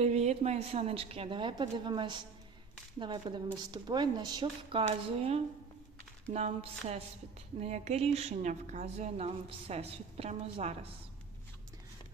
Привіт, мої сонечки. Давай подивимось. Давай подивимось з тобою, на що вказує нам Всесвіт. На яке рішення вказує нам Всесвіт прямо зараз.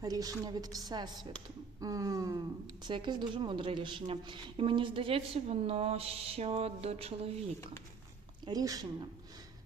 Рішення від Всесвіту. м це якесь дуже мудре рішення. І мені здається, воно щодо чоловіка. Рішення.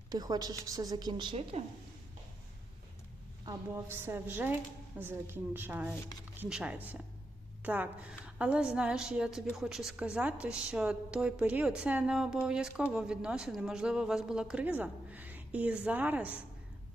Ти хочеш все закінчити? Або все вже закінчає, кінчається. Так. Але знаєш, я тобі хочу сказати, що той період це не обов'язково відносини. Можливо, у вас була криза, і зараз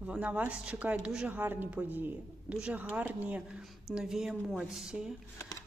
на вас чекають дуже гарні події, дуже гарні нові емоції.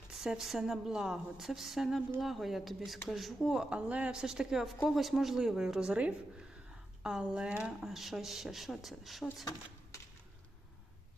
Це все на благо, це все на благо, я тобі скажу. Але все ж таки в когось можливий розрив. Але а що ще? Що це? Що це?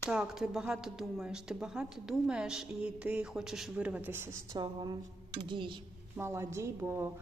Так, ти багато думаєш, ти багато думаєш і ти хочеш вирватися з цього дій. Мала дій, бо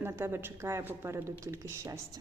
на тебе чекає попереду тільки щастя.